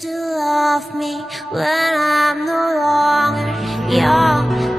to love me when I'm no longer young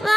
why